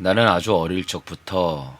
나는 아주 어릴 적부터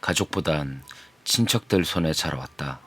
가족보단 친척들 손에 자라왔다.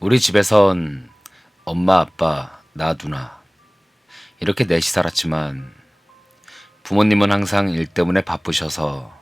우리 집에선 엄마, 아빠, 나, 누나 이렇게 넷이 살았지만 부모님은 항상 일 때문에 바쁘셔서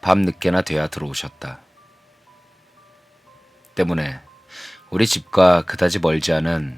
밤 늦게나 돼야 들어오셨다. 때문에 우리 집과 그다지 멀지 않은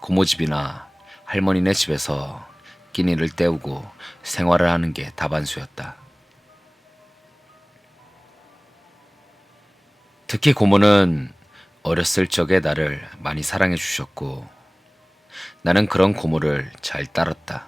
고모 집이나 할머니네 집에서 끼니를 때우고 생활을 하는 게 다반수였다. 특히 고모는 어렸을 적에 나를 많이 사랑해 주셨고 나는 그런 고모를 잘 따랐다.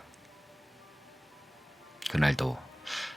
그날도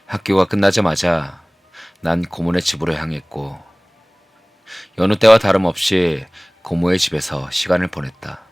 학교가 끝나자마자 난 고모네 집으로 향했고 여느 때와 다름없이 고모의 집에서 시간을 보냈다.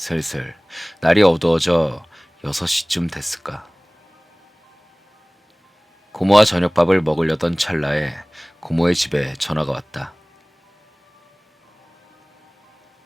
슬슬 날이 어두워져 6시쯤 됐을까. 고모와 저녁밥을 먹으려던 찰나에 고모의 집에 전화가 왔다.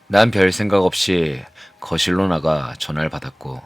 난 별 생각 없이 거실로 나가 전화를 받았고,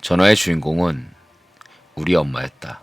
전화의 주인공은 우리 엄마였다.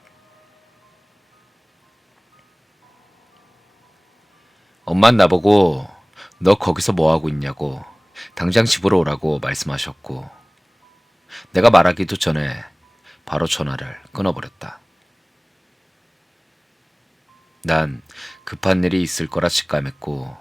엄만 나보고 너 거기서 뭐 하고 있냐고 당장 집으로 오라고 말씀하셨고, 내가 말하기도 전에 바로 전화를 끊어버렸다. 난 급한 일이 있을 거라 직감했고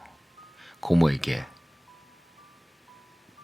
고모에게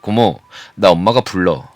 고모 나 엄마가 불러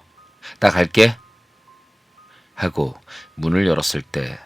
나 갈게 하고 문을 열었을 때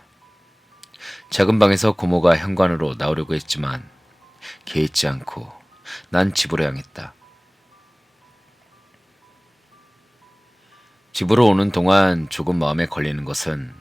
작은 방에서 고모가 현관으로 나오려고 했지만 개의치 않고 난 집으로 향했다. 집으로 오는 동안 조금 마음에 걸리는 것은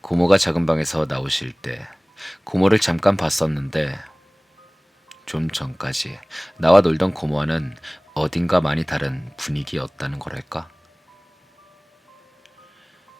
고모가 작은 방에서 나오실 때 고모를 잠깐 봤었는데 좀 전까지 나와 놀던 고모와는 어딘가 많이 다른 분위기였다는 거랄까?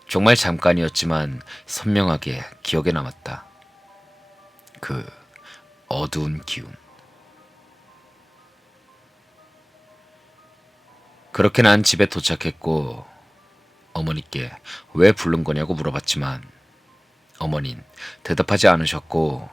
정말 잠깐이었지만 선명하게 기억에 남았다. 그 어두운 기운. 그렇게 난 집에 도착했고 어머니께 왜 부른 거냐고 물어봤지만 어머닌 대답하지 않으셨고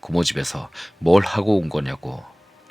고모 집에서 뭘 하고 온 거냐고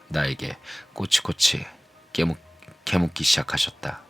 나에게 꼬치꼬치 깨묻, 깨묻기 시작하셨다.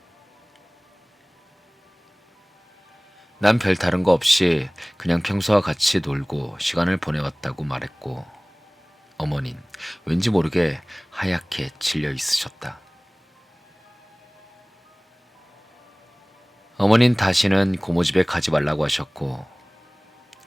난 별 다른 거 없이 그냥 평소와 같이 놀고 시간을 보내왔다고 말했고 어머닌 왠지 모르게 하얗게 질려 있으셨다. 어머닌 다시는 고모 집에 가지 말라고 하셨고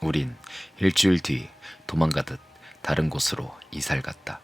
우린 일주일 뒤 도망가듯 다른 곳으로 이사를 갔다.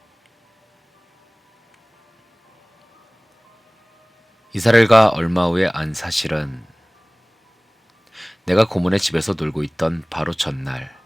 이사를 가 얼마 후에 안 사실은 내가 고모네 집에서 놀고 있던 바로 전날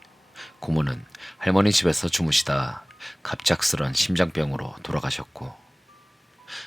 고모는 할머니 집에서 주무시다 갑작스런 심장병으로 돌아가셨고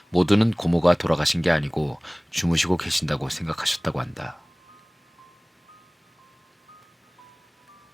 모두는 고모가 돌아가신 게 아니고 주무시고 계신다고 생각하셨다고 한다.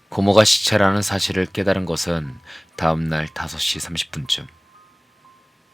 고모가 시체라는 사실을 깨달은 것은 다음날 5시 30분쯤.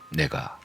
내가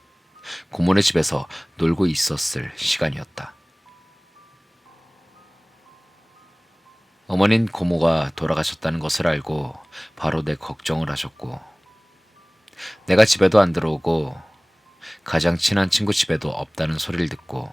고모네 집에서 놀고 있었을 시간이었다. 어머닌 고모가 돌아가셨다는 것을 알고 바로 내 걱정을 하셨고, 내가 집에도 안 들어오고 가장 친한 친구 집에도 없다는 소리를 듣고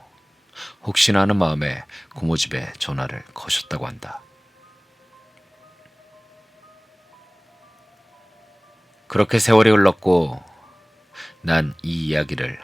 혹시나 하는 마음에 고모 집에 전화를 거셨다고 한다. 그렇게 세월이 흘렀고 난 이 이야기를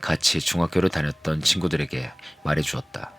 같이 중학교를 다녔던 친구들에게 말해 주었다.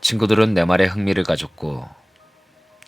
친구들은 내 말에 흥미를 가졌고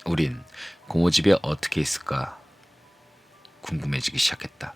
우린 고모 집이 어떻게 있을까 궁금해지기 시작했다.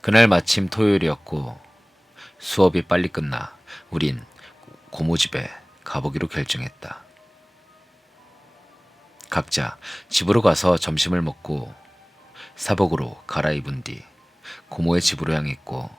그날 마침 토요일이었고 수업이 빨리 끝나 우린 고모 집에 가보기로 결정했다. 각자 집으로 가서 점심을 먹고 사복으로 갈아입은 뒤 고모의 집으로 향했고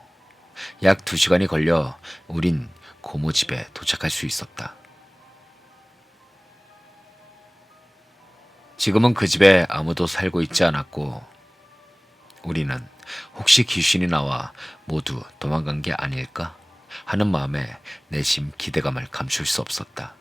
약 두 시간이 걸려 우린 고모 집에 도착할 수 있었다. 지금은 그 집에 아무도 살고 있지 않았고 우리는 혹시 귀신이 나와 모두 도망간 게 아닐까 하는 마음에 내심 기대감을 감출 수 없었다.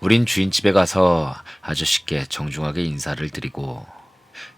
우린 주인집에 가서 아저씨께 정중하게 인사를 드리고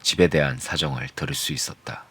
집에 대한 사정을 들을 수 있었다.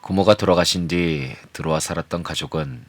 고모가 돌아가신 뒤 들어와 살았던 가족은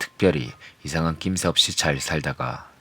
특별히 이상한 낌새 없이 잘 살다가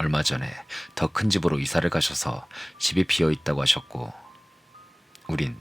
얼마 전에 더 큰 집으로 이사를 가셔서 집이 비어 있다고 하셨고 우린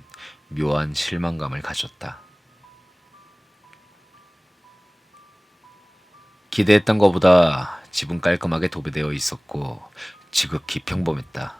묘한 실망감을 가졌다. 기대했던 것보다 집은 깔끔하게 도배되어 있었고 지극히 평범했다.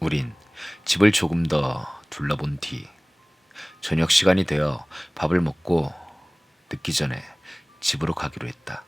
우린 집을 조금 더 둘러본 뒤 저녁 시간이 되어 밥을 먹고 늦기 전에 집으로 가기로 했다.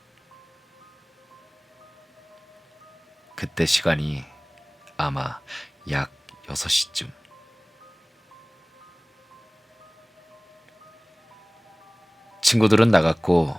그때 시간이 아마 약 6시쯤. 친구들은 나갔고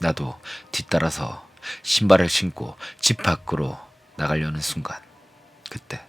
나도 뒤따라서 신발을 신고 집 밖으로 나가려는 순간 그때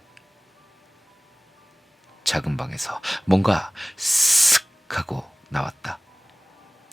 작은 방에서 뭔가 쓱 하고 나왔다.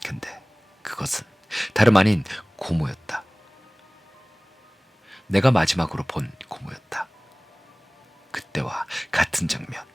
근데 그것은 다름 아닌 고모였다. 내가 마지막으로 본 고모였다. 그때와 같은 장면.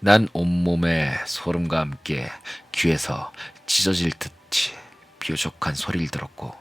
난 온몸에 소름과 함께 귀에서 찢어질 듯이 뾰족한 소리를 들었고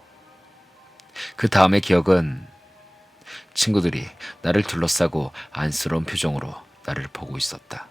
그 다음의 기억은 친구들이 나를 둘러싸고 안쓰러운 표정으로 나를 보고 있었다.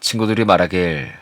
친구들이 말하길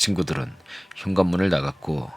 친구들은 현관문을 나갔고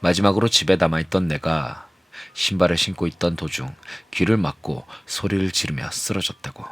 마지막으로 집에 남아있던 내가 신발을 신고 있던 도중 귀를 막고 소리를 지르며 쓰러졌다고.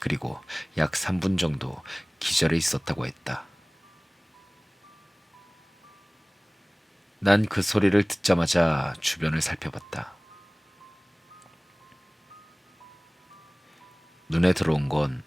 그리고 약 3분 정도 기절해 있었다고 했다. 난 그 소리를 듣자마자 주변을 살펴봤다. 눈에 들어온 건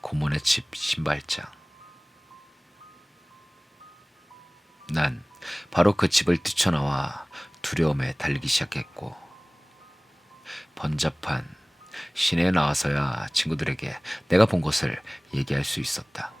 고모네 집 신발장. 난 바로 그 집을 뛰쳐나와 두려움에 달리기 시작했고 번잡한 시내에 나와서야 친구들에게 내가 본 것을 얘기할 수 있었다.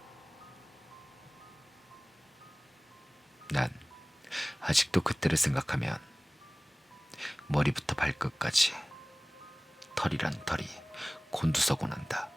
난 아직도 그때를 생각하면 머리부터 발끝까지 털이란 털이 곤두서곤 한다.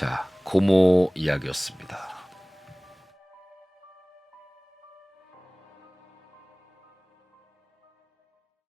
자, 고모 이야기였습니다.